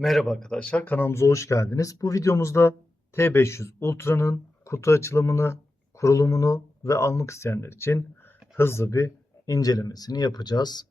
Merhaba arkadaşlar, kanalımıza hoş geldiniz. Bu videomuzda T500 Ultra'nın kutu açılımını, kurulumunu ve almak isteyenler için hızlı bir incelemesini yapacağız.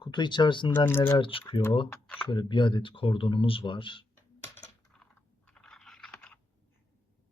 Kutu içerisinden neler çıkıyor? Şöyle bir adet kordonumuz var.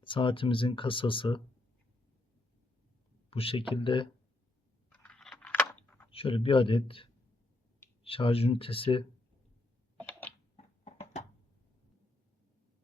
Saatimizin kasası bu şekilde. Şöyle bir adet şarj ünitesi.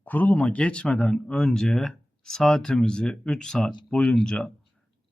Kuruluma geçmeden önce saatimizi 3 saat boyunca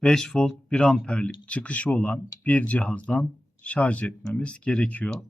5 volt 1 amperlik çıkışı olan bir cihazdan şarj etmemiz gerekiyor.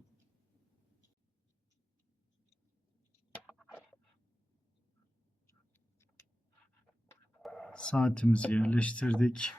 Saatimizi yerleştirdik.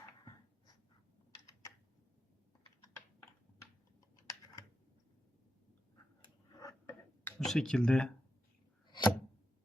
Bu şekilde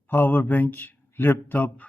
power bank, laptop,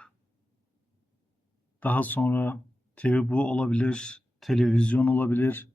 daha sonra TV bu olabilir, televizyon olabilir.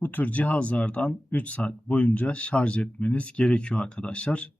Bu tür cihazlardan 3 saat boyunca şarj etmeniz gerekiyor arkadaşlar.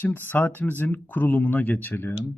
Şimdi saatimizin kurulumuna geçelim.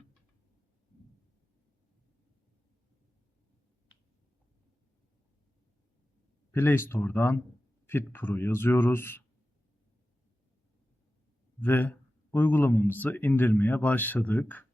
Play Store'dan Fit Pro yazıyoruz. Ve uygulamamızı indirmeye başladık.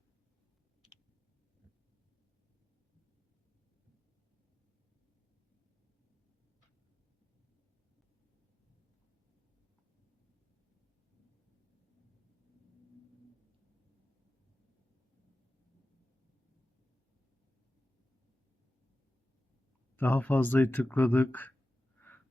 Daha fazlayı tıkladık.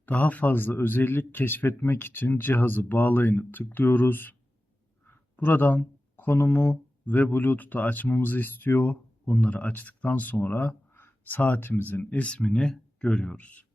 Daha fazla özellik keşfetmek için cihazı bağlayını tıklıyoruz. Buradan konumu ve Bluetooth'u açmamızı istiyor. Bunları açtıktan sonra saatimizin ismini görüyoruz.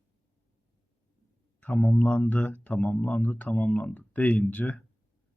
Tamamlandı, tamamlandı, tamamlandı deyince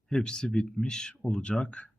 hepsi bitmiş olacak.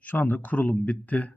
Şu anda kurulum bitti.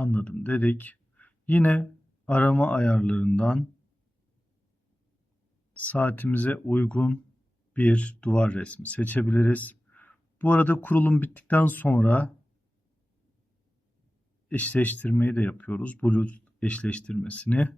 Anladım dedik. Yine arama ayarlarından saatimize uygun bir duvar resmi seçebiliriz. Bu arada kurulum bittikten sonra eşleştirmeyi de yapıyoruz. Bluetooth eşleştirmesini.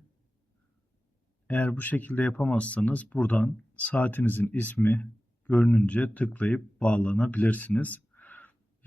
Eğer bu şekilde yapamazsanız buradan saatinizin ismi görününce tıklayıp bağlanabilirsiniz.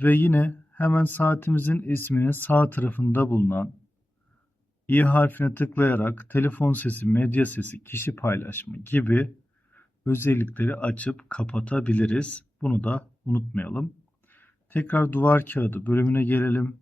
Ve yine hemen saatimizin isminin sağ tarafında bulunan i harfine tıklayarak telefon sesi, medya sesi, kişi paylaşımı gibi özellikleri açıp kapatabiliriz. Bunu da unutmayalım. Tekrar duvar kağıdı bölümüne gelelim.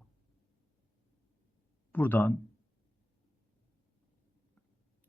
Buradan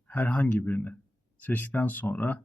herhangi birini seçtikten sonra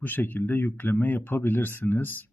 bu şekilde yükleme yapabilirsiniz.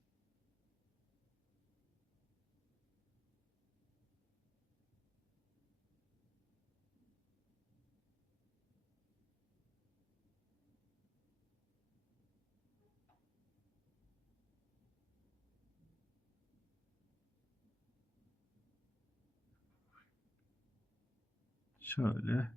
Şöyle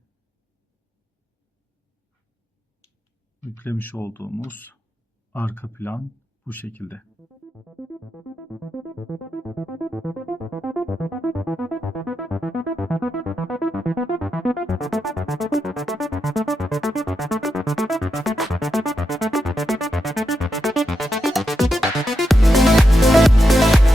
yüklemiş olduğumuz arka plan bu şekilde.